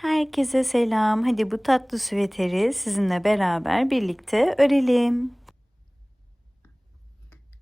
Herkese selam. Hadi bu tatlı süveteri sizinle beraber birlikte örelim.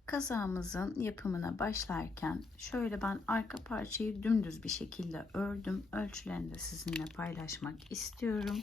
Kazağımızın yapımına başlarken şöyle ben arka parçayı dümdüz bir şekilde ördüm. Ölçülerini de sizinle paylaşmak istiyorum.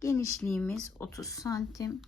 Genişliğimiz 30 santim.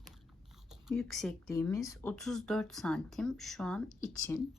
Yüksekliğimiz 34 santim şu an için.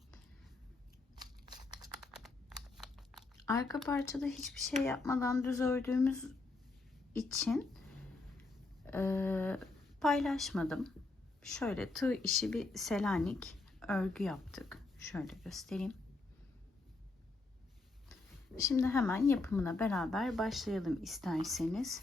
Arka parçada hiçbir şey yapmadan düz ördüğümüz için e, paylaşmadım. Şöyle tığ işi bir selanik örgü yaptık. Şöyle göstereyim. Şimdi hemen yapımına beraber başlayalım isterseniz.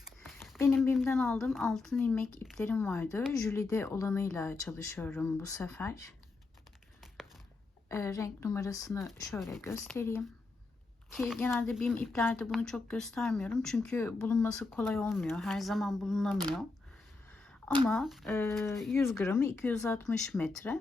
Benim BİM'den aldığım altın ilmek iplerim vardı. Jülide olanıyla çalışıyorum bu sefer. E, renk numarasını şöyle göstereyim ki genelde BİM iplerde bunu çok göstermiyorum. Çünkü bulunması kolay olmuyor. Her zaman bulunamıyor. Ama 100 gramı 260 metre.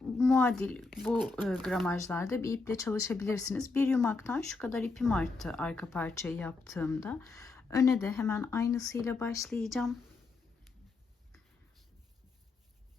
Muadil bu gramajlarda bir iple çalışabilirsiniz. Bir yumaktan şu kadar ipim arttı arka parçayı yaptığımda. Öne de hemen aynısıyla başlayacağım.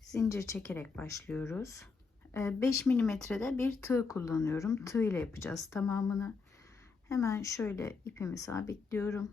Zincir çekerek başlıyoruz. 5 milimetrede bir tığ kullanıyorum. Tığ ile yapacağız tamamını. Hemen şöyle ipimi sabitliyorum.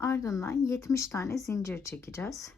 Ardından 70 tane zincir çekeceğiz.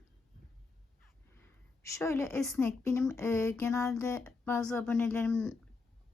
Şöyle esnek benim e, genelde bazı abonelerim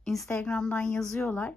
Instagram'dan yazıyorlar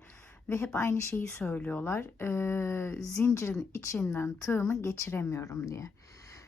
ve hep aynı şeyi söylüyorlar. E, zincirin içinden tığımı geçiremiyorum diye.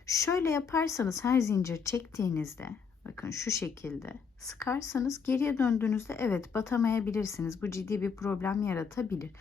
Şöyle yaparsanız her zincir çektiğinizde bakın şu şekilde sıkarsanız geriye döndüğünüzde evet batamayabilirsiniz. Bu ciddi bir problem yaratabilir.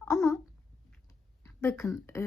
Ama bakın e,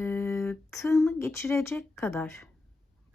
tığımı geçirecek kadar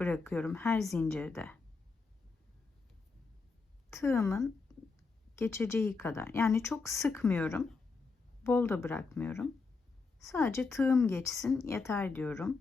bırakıyorum her zincirde. Tığımın geçeceği kadar. Yani çok sıkmıyorum. Bol da bırakmıyorum. Sadece tığım geçsin yeter diyorum.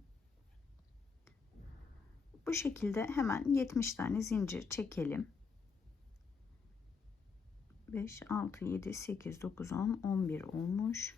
Bu şekilde hemen 70 tane zincir çekelim. 5, 6, 7, 8, 9, 10, 11 olmuş.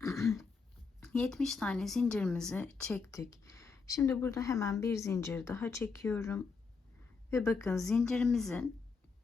Yetmiş tane zincirimizi çektik. Şimdi burada hemen bir zincir daha çekiyorum. Ve bakın zincirimizin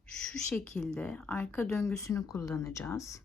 şu şekilde arka döngüsünü kullanacağız.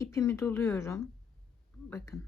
İpimi doluyorum bakın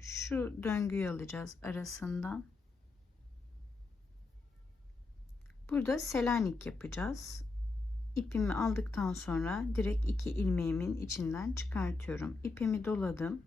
şu döngüyü alacağız arasından. Burada selanik yapacağız. İpimi aldıktan sonra direkt iki ilmeğimin içinden çıkartıyorum. İpimi doladım.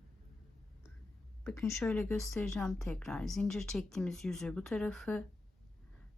Bakın şöyle göstereceğim tekrar. Zincir çektiğimiz yüzü bu tarafı.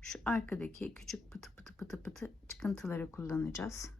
Şu arkadaki küçük pıtı pıtı pıtı pıtı çıkıntıları kullanacağız.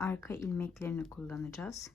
Arka ilmeklerini kullanacağız.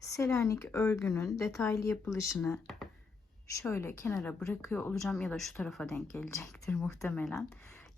Selanik örgünün detaylı yapılışını şöyle kenara bırakıyor olacağım ya da şu tarafa denk gelecektir muhtemelen.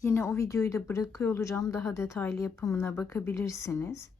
Yine o videoyu da bırakıyor olacağım. Daha detaylı yapımına bakabilirsiniz.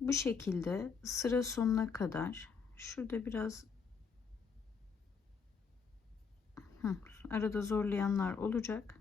Bu şekilde sıra sonuna kadar şurada biraz arada zorlayanlar olacak.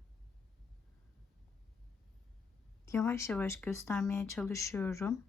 Yavaş yavaş göstermeye çalışıyorum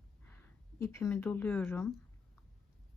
ipimi doluyorum.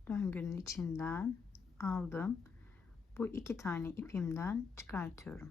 Döngünün içinden aldım. Bu iki tane ipimden çıkartıyorum.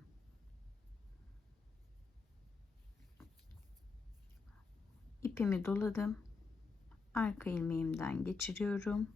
İpimi doladım. Arka ilmeğimden geçiriyorum.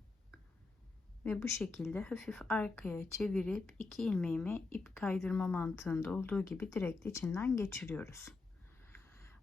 Ve bu şekilde hafif arkaya çevirip iki ilmeğimi ip kaydırma mantığında olduğu gibi direkt içinden geçiriyoruz.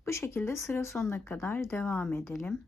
Bu şekilde sıra sonuna kadar devam edelim.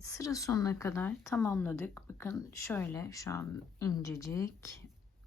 Evet sıra sonuna kadar tamamladık. Bakın şöyle şu an incecik.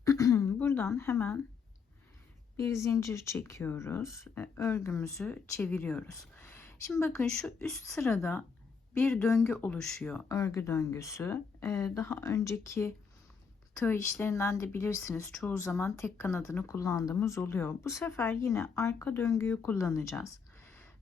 Buradan hemen Bir zincir çekiyoruz. ve Örgümüzü çeviriyoruz. Şimdi bakın şu üst sırada bir döngü oluşuyor. Örgü döngüsü. Ee, daha önceki tığ işlerinden de bilirsiniz. Çoğu zaman tek kanadını kullandığımız oluyor. Bu sefer yine arka döngüyü kullanacağız.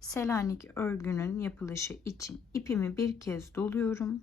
Selanik örgünün yapılışı için ipimi bir kez doluyorum.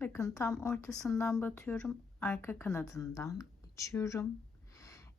Bakın tam ortasından batıyorum. Arka kanadından geçiyorum.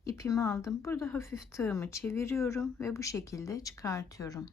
İpimi aldım. Burada hafif tığımı çeviriyorum ve bu şekilde çıkartıyorum.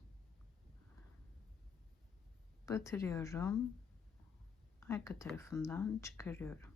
Batırıyorum. Arka tarafından çıkarıyorum.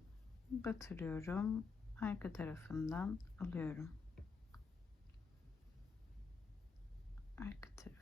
Batırıyorum. Arka tarafından alıyorum. Arka tarafından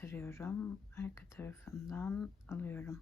batırıyorum. Arka tarafından alıyorum.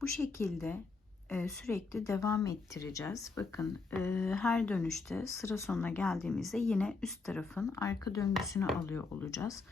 Bu şekilde e, sürekli devam ettireceğiz. Bakın e, her dönüşte sıra sonuna geldiğimizde yine üst tarafın arka döngüsünü alıyor olacağız.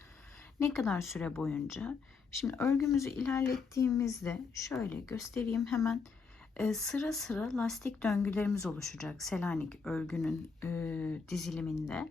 Ne kadar süre boyunca? Şimdi örgümüzü ilerlettiğimizde şöyle göstereyim hemen e, sıra sıra lastik döngülerimiz oluşacak Selanik örgünün diziliminde.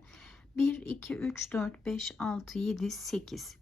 1, 2, 3, 4, 5, 6, 7, 8.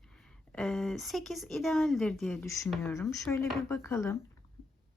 8 idealdir diye düşünüyorum. Şöyle bir bakalım.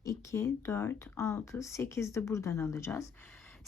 2, 4, 6, 8 de buradan alacağız.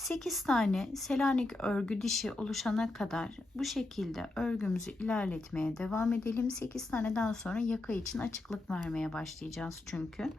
8 tane Selanik örgü dişi oluşana kadar bu şekilde örgümüzü ilerletmeye devam edelim. 8 taneden sonra yaka için açıklık vermeye başlayacağız çünkü.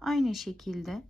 Aynı şekilde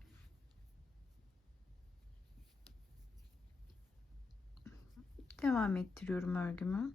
devam ettiriyorum örgümü.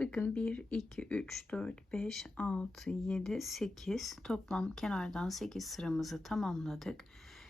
Bakın 1, 2, 3, 4, 5, 6, 7, 8 toplam kenardan 8 sıramızı tamamladık.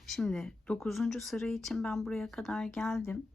Şimdi 9. sıra için ben buraya kadar geldim.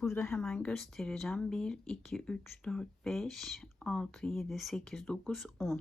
Burada hemen göstereceğim. 1, 2, 3, 4, 5, 6, 7, 8, 9, 10.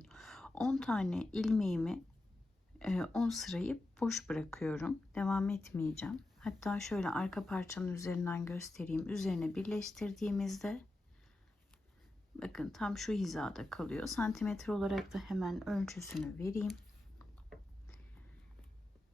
10 tane ilmeğimi 10 e, sırayı boş bırakıyorum. Devam etmeyeceğim. Hatta şöyle arka parçanın üzerinden göstereyim. Üzerine birleştirdiğimizde bakın tam şu hizada kalıyor. Santimetre olarak da hemen ölçüsünü vereyim.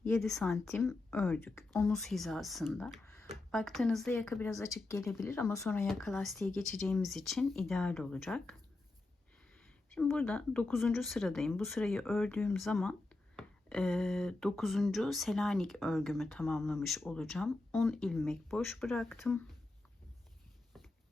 7 santim ördük. Omuz hizasında. Baktığınızda yaka biraz açık gelebilir ama sonra yaka lastiğe geçeceğimiz için ideal olacak. Şimdi burada 9. sıradayım. Bu sırayı ördüğüm zaman 9. Selanik örgümü tamamlamış olacağım. 10 ilmek boş bıraktım.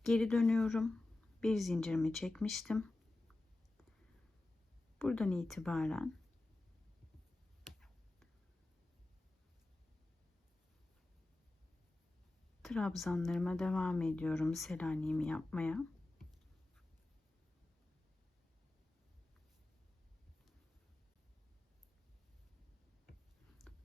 Geri dönüyorum. Bir zincirimi çekmiştim. Buradan itibaren trabzanlarıma devam ediyorum Selanik'imi yapmaya.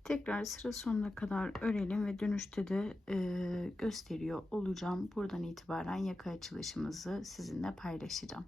Tekrar sıra sonuna kadar örelim ve dönüşte de e, gösteriyor olacağım. Buradan itibaren yaka açılışımızı sizinle paylaşacağım.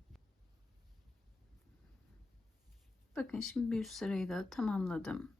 Bakın şimdi bir üst sırayı da tamamladım.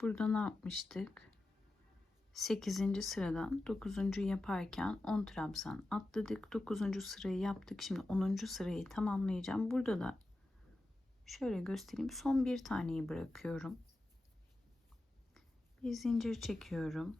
Burada ne yapmıştık? 8. sıradan 9. yaparken 10 trabzan atladık. 9. sırayı yaptık. Şimdi 10. sırayı tamamlayacağım. Burada da şöyle göstereyim. Son bir taneyi bırakıyorum bir zincir çekiyorum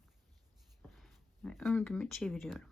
ve örgümü çeviriyorum.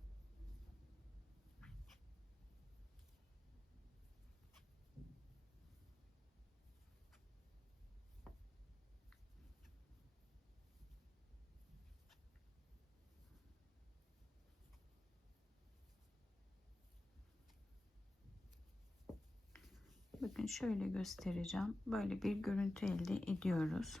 Bakın şöyle göstereceğim. Böyle bir görüntü elde ediyoruz.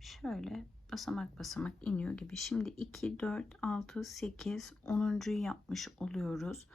Şöyle basamak basamak iniyor gibi. Şimdi 2, 4, 6, 8, 10'uncuyu yapmış oluyoruz.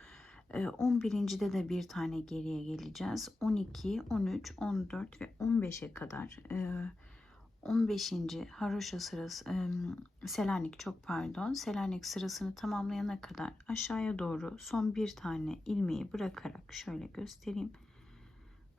11. Ee, de bir tane geriye geleceğiz. 12, 13, 14 ve 15'e kadar 15. haroşa sırası Selanik çok pardon Selanik sırasını tamamlayana kadar aşağıya doğru son bir tane ilmeği bırakarak şöyle göstereyim.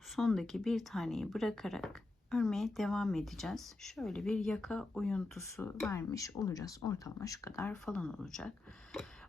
sondaki bir taneyi bırakarak örmeye devam edeceğiz. Şöyle bir yaka oyuntusu vermiş olacağız. Ortalama şu kadar falan olacak.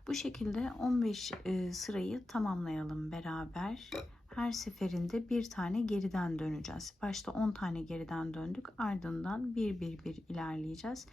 Bu şekilde 15 e, sırayı tamamlayalım beraber. Her seferinde bir tane geriden döneceğiz. Başta 10 tane geriden döndük. Ardından bir bir bir ilerleyeceğiz.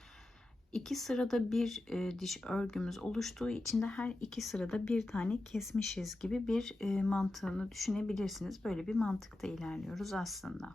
İki sırada bir e, diş örgümüz oluştuğu için de her iki sırada bir tane kesmişiz gibi bir e, mantığını düşünebilirsiniz. Böyle bir mantıkta ilerliyoruz aslında.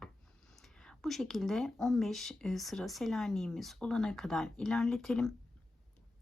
Bu şekilde 15 e, sıra Selanik'imiz olana kadar ilerletelim.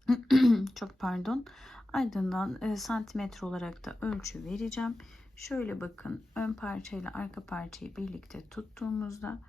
Çok pardon. Ardından e, santimetre olarak da ölçü vereceğim. Şöyle bakın ön parçayla arka parçayı birlikte tuttuğumuzda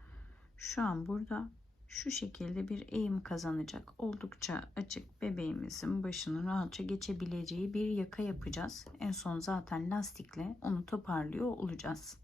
şu an burada şu şekilde bir eğim kazanacak. Oldukça açık bebeğimizin başının rahatça geçebileceği bir yaka yapacağız. En son zaten lastikle onu toparlıyor olacağız.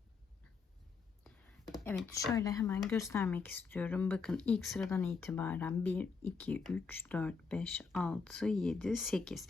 Evet şöyle hemen göstermek istiyorum. Bakın ilk sıradan itibaren 1, 2, 3, 4, 5, 6, 7, 8.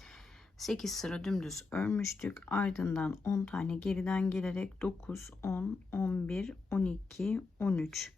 8 sıra dümdüz örmüştük. Ardından 10 tane geriden gelerek 9, 10, 11, 12, 13.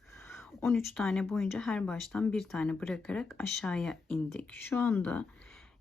13 tane boyunca her baştan bir tane bırakarak aşağıya indik. Şu anda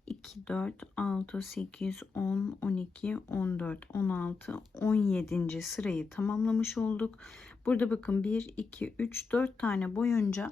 2, 4, 6, 8, 10, 12, 14, 16, 17. sırayı tamamlamış olduk. Burada bakın 1, 2, 3, 4 tane boyunca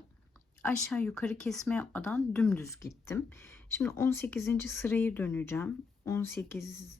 aşağı yukarı kesme yapmadan dümdüz gittim. Şimdi 18. sırayı döneceğim. 18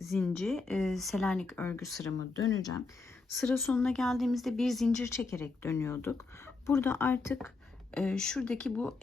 zincir e, Selanik örgü sıramı döneceğim. Sıra sonuna geldiğimizde bir zincir çekerek dönüyorduk. Burada artık e, şuradaki bu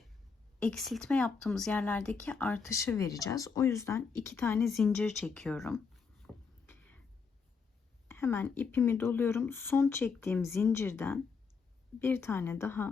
eksiltme yaptığımız yerlerdeki artışı vereceğiz. O yüzden iki tane zincir çekiyorum. Hemen ipimi doluyorum. Son çektiğim zincirden bir tane daha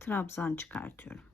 trabzan çıkartıyorum.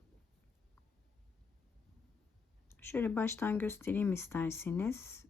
Şöyle baştan göstereyim isterseniz.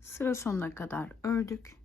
Sıra sonuna kadar ördük.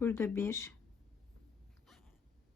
Burada bir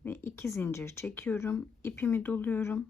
ve iki zincir çekiyorum. İpimi doluyorum.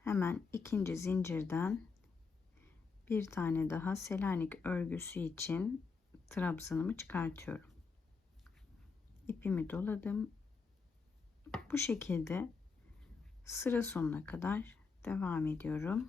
Hemen ikinci zincirden bir tane daha Selanik örgüsü için trabzanımı çıkartıyorum. İpimi doladım. Bu şekilde sıra sonuna kadar devam ediyorum.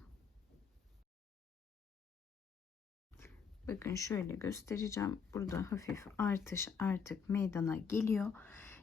Bakın şöyle göstereceğim. Burada hafif artış artık meydana geliyor.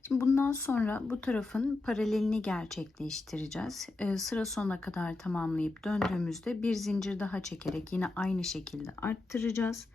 Şimdi bundan sonra bu tarafın paralelini gerçekleştireceğiz. Ee, sıra sonuna kadar tamamlayıp döndüğümüzde bir zincir daha çekerek yine aynı şekilde arttıracağız.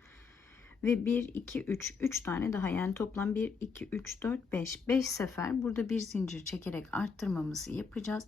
Ve 1, 2, 3, 3 tane daha yani toplam 1, 2, 3, 4, 5. 5 sefer burada bir zincir çekerek arttırmamızı yapacağız.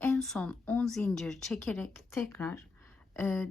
En son 10 zincir çekerek tekrar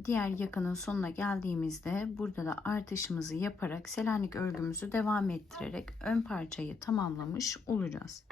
diğer yakanın sonuna geldiğimizde burada da artışımızı yaparak Selanik örgümüzü devam ettirerek ön parçayı tamamlamış olacağız.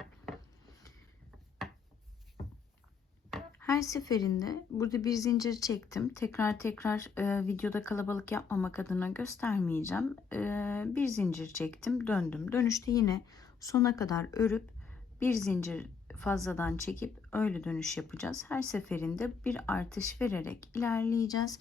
Her seferinde burada bir zincir çektim. Tekrar tekrar e, videoda kalabalık yapmamak adına göstermeyeceğim. E, bir zincir çektim, döndüm. Dönüşte yine sona kadar örüp bir zincir fazladan çekip öyle dönüş yapacağız. Her seferinde bir artış vererek ilerleyeceğiz.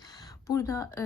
Burada e,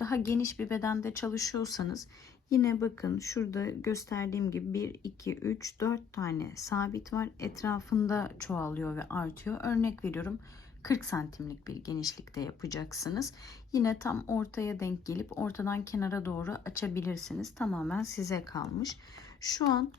daha geniş bir bedende çalışıyorsanız yine bakın şurada gösterdiğim gibi 1, 2, 3, 4 tane sabit var. Etrafında çoğalıyor ve artıyor. Örnek veriyorum 40 santimlik bir genişlikte yapacaksınız. Yine tam ortaya denk gelip ortadan kenara doğru açabilirsiniz. Tamamen size kalmış. Şu an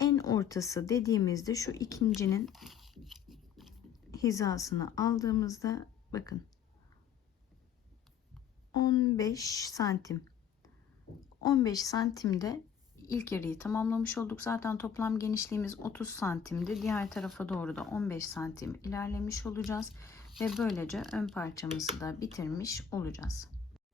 en ortası dediğimizde şu ikincinin hizasını aldığımızda bakın 15 santim 15 santimde ilk yarıyı tamamlamış olduk. Zaten toplam genişliğimiz 30 santimdi. Diğer tarafa doğru da 15 santim ilerlemiş olacağız. Ve böylece ön parçamızı da bitirmiş olacağız.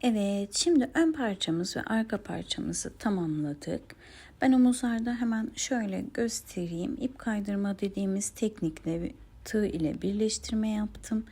Evet şimdi ön parçamız ve arka parçamızı tamamladık. Ben omuzlarda hemen şöyle göstereyim. İp kaydırma dediğimiz teknikle tığ ile birleştirme yaptım.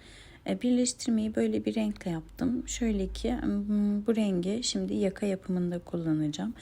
E, birleştirmeyi böyle bir renkle yaptım. Şöyle ki bu rengi şimdi yaka yapımında kullanacağım.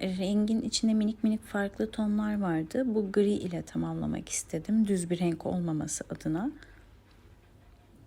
E, rengin içinde minik minik farklı tonlar vardı. Bu gri ile tamamlamak istedim. Düz bir renk olmaması adına.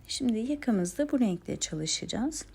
Şimdi yakamızda bu renkle çalışacağız.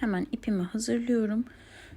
Hemen ipimi hazırlıyorum.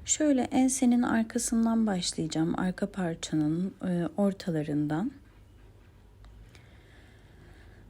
Şöyle ensenin arkasından başlayacağım. Arka parçanın e, ortalarından.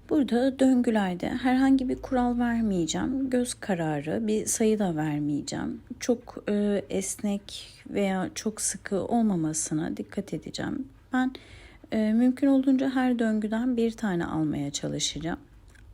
Burada döngülerde herhangi bir kural vermeyeceğim. Göz kararı bir sayı da vermeyeceğim. Çok e, esnek veya çok sıkı olmamasına dikkat edeceğim. Ben e, mümkün olduğunca her döngüden bir tane almaya çalışacağım.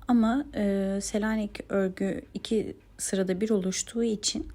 Ama e, Selanik örgü iki sırada bir oluştuğu için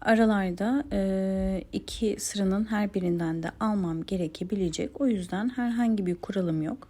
aralarda e, iki sıranın her birinden de almam gerekebilecek. O yüzden herhangi bir kuralım yok.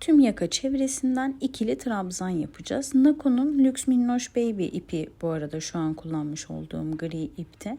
Tüm yaka çevresinden ikili trabzan yapacağız. Nako'nun Lux Minnoş Baby ipi bu arada şu an kullanmış olduğum gri ipte.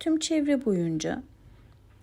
Tüm çevre boyunca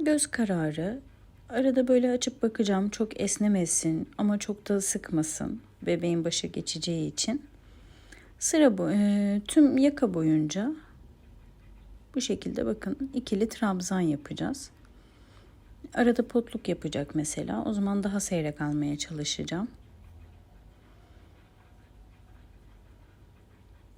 göz kararı arada böyle açıp bakacağım çok esnemesin ama çok da sıkmasın bebeğin başı geçeceği için. Sıra bu e, tüm yaka boyunca bu şekilde bakın ikili trabzan yapacağız. Arada potluk yapacak mesela. O zaman daha seyrek almaya çalışacağım.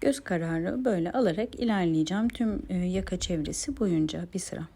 Göz kararı böyle alarak ilerleyeceğim tüm e, yaka çevresi boyunca bir sıra.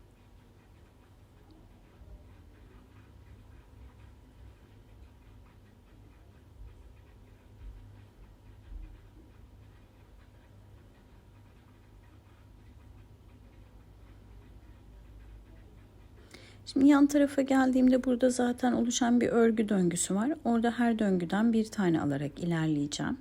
Şimdi yan tarafa geldiğimde burada zaten oluşan bir örgü döngüsü var. Orada her döngüden bir tane alarak ilerleyeceğim.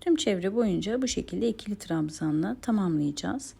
Tüm çevre boyunca bu şekilde ikili trabzanla tamamlayacağız.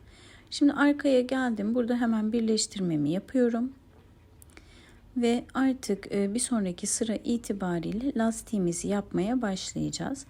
Şimdi arkaya geldim. Burada hemen birleştirmemi yapıyorum. Ve artık e, bir sonraki sıra itibariyle lastiğimizi yapmaya başlayacağız.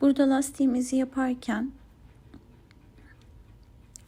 Burada lastiğimizi yaparken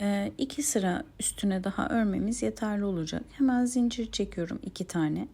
e, iki sıra üstüne daha örmemiz yeterli olacak. Hemen zincir çekiyorum iki tane.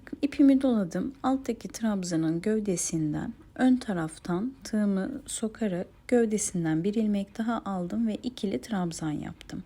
Bakın ipimi doladım. Alttaki trabzanın gövdesinden ön taraftan tığımı sokarak gövdesinden bir ilmek daha aldım ve ikili trabzan yaptım.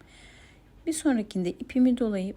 Bir sonrakinde ipimi dolayıp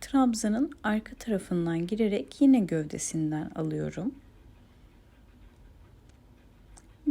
trabzanın arka tarafından girerek yine gövdesinden alıyorum.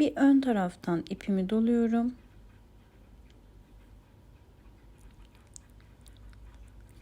Bir ön taraftan ipimi doluyorum.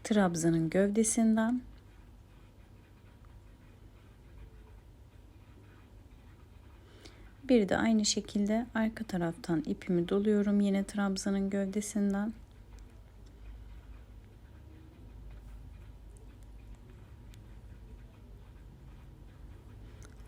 Trabzanın gövdesinden Bir de aynı şekilde arka taraftan ipimi doluyorum yine trabzanın gövdesinden.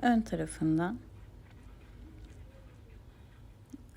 Ön tarafından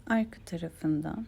arka tarafından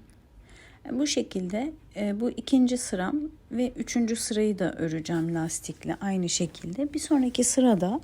bu şekilde e, bu ikinci sıram ve üçüncü sırayı da öreceğim lastikle aynı şekilde. Bir sonraki sırada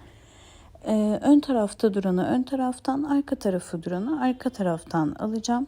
e, ön tarafta duranı ön taraftan, arka tarafı duranı arka taraftan alacağım.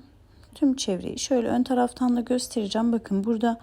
Tüm çevreyi şöyle ön taraftan da göstereceğim. Bakın burada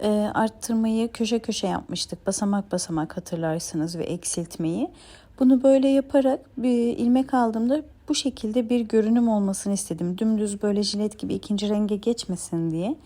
e, arttırmayı köşe köşe yapmıştık. Basamak basamak hatırlarsınız ve eksiltmeyi. Bunu böyle yaparak bir ilmek aldığımda bu şekilde bir görünüm olmasını istedim. Dümdüz böyle jilet gibi ikinci renge geçmesin diye.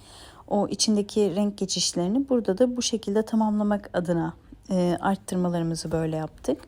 O içindeki renk geçişlerini burada da bu şekilde tamamlamak adına e, arttırmalarımızı böyle yaptık.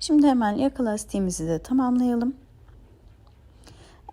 Şimdi hemen yaka lastiğimizi de tamamlayalım.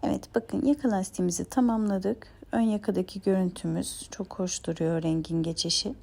Evet bakın yaka lastiğimizi tamamladık. Ön yakadaki görüntümüz çok hoş duruyor rengin geçişi.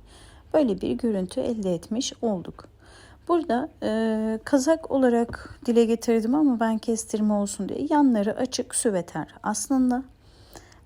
Böyle bir görüntü elde etmiş olduk. Burada e, kazak olarak dile getirdim ama ben kestirme olsun diye yanları açık süveter. Aslında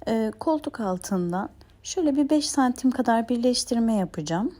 e, koltuk altından şöyle bir 5 santim kadar birleştirme yapacağım.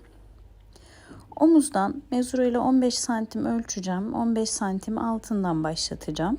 Omuzdan mezura ile 15 santim ölçeceğim. 15 santim altından başlatacağım.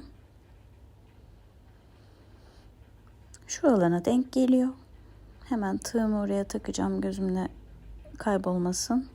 Şu alana denk geliyor. Hemen tığımı oraya takacağım gözümle kaybolmasın.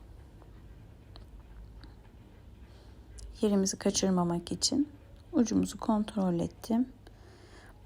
Yerimizi kaçırmamak için ucumuzu kontrol ettim.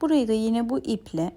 Burayı da yine bu iple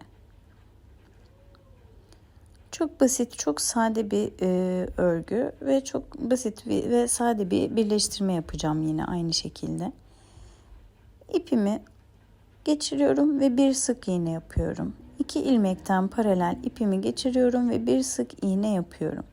çok basit, çok sade bir e, örgü ve çok basit bir, ve sade bir birleştirme yapacağım yine aynı şekilde. İpimi geçiriyorum ve bir sık iğne yapıyorum. İki ilmekten paralel ipimi geçiriyorum ve bir sık iğne yapıyorum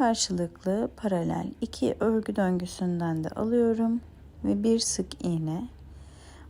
karşılıklı paralel iki örgü döngüsünden de alıyorum. ve bir sık iğne.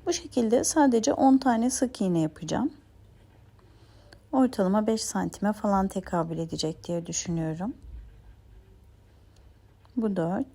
Bu şekilde sadece 10 tane sık iğne yapacağım. Ortalama 5 santime falan tekabül edecek diye düşünüyorum. Bu 4.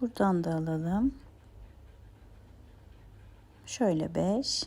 Buradan da alalım. Şöyle 5.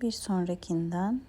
Bir sonrakinden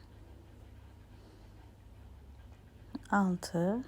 6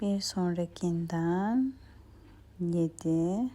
bir sonrakinden 7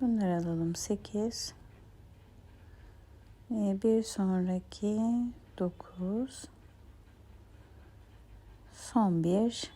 Bunları alalım. 8 bir sonraki 9 son bir.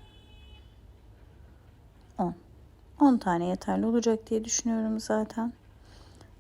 10 10 tane yeterli olacak diye düşünüyorum zaten.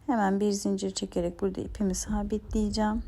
Hemen bir zincir çekerek burada ipimi sabitleyeceğim.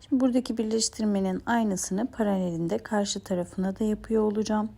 Şimdi buradaki birleştirmenin aynısını paralelinde karşı tarafına da yapıyor olacağım.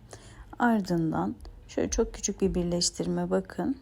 Ardından şöyle çok küçük bir birleştirme bakın.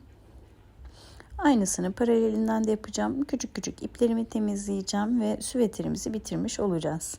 Aynısını paralelinden de yapacağım. Küçük küçük iplerimi temizleyeceğim ve süveterimizi bitirmiş olacağız.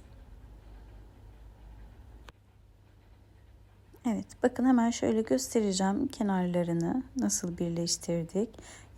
Evet bakın hemen şöyle göstereceğim kenarlarını nasıl birleştirdik.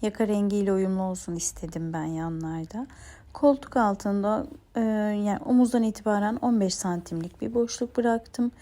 Yaka rengiyle uyumlu olsun istedim ben yanlarda. Koltuk altında e, yani omuzdan itibaren 15 santimlik bir boşluk bıraktım.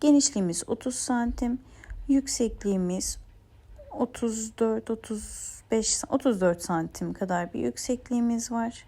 Genişliğimiz 30 santim. Yüksekliğimiz 34 35 34 santim kadar bir yüksekliğimiz var.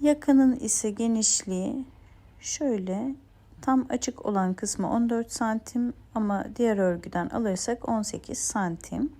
Yakanın ise genişliği şöyle Tam açık olan kısmı 14 santim ama diğer örgüden alırsak 18 santim.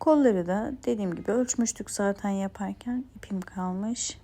Kolları da dediğim gibi ölçmüştük zaten yaparken ipim kalmış.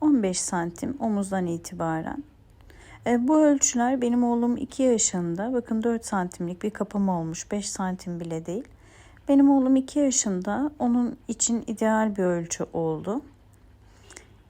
15 santim omuzdan itibaren. E, bu ölçüler benim oğlum 2 yaşında. Bakın 4 santimlik bir kapama olmuş. 5 santim bile değil. Benim oğlum 2 yaşında. Onun için ideal bir ölçü oldu.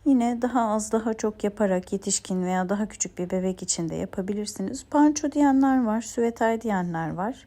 Yine daha az daha çok yaparak yetişkin veya daha küçük bir bebek için de yapabilirsiniz. Panço diyenler var, süveter diyenler var,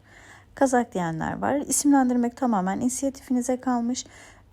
kazak diyenler var. İsimlendirmek tamamen inisiyatifinize kalmış.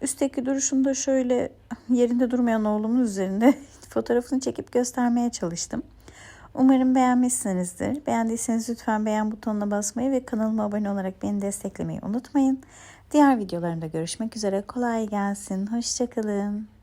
Üstteki duruşunda şöyle yerinde durmayan oğlumun üzerinde fotoğrafını çekip göstermeye çalıştım. Umarım beğenmişsinizdir. Beğendiyseniz lütfen beğen butonuna basmayı ve kanalıma abone olarak beni desteklemeyi unutmayın. Diğer videolarında görüşmek üzere. Kolay gelsin. Hoşçakalın.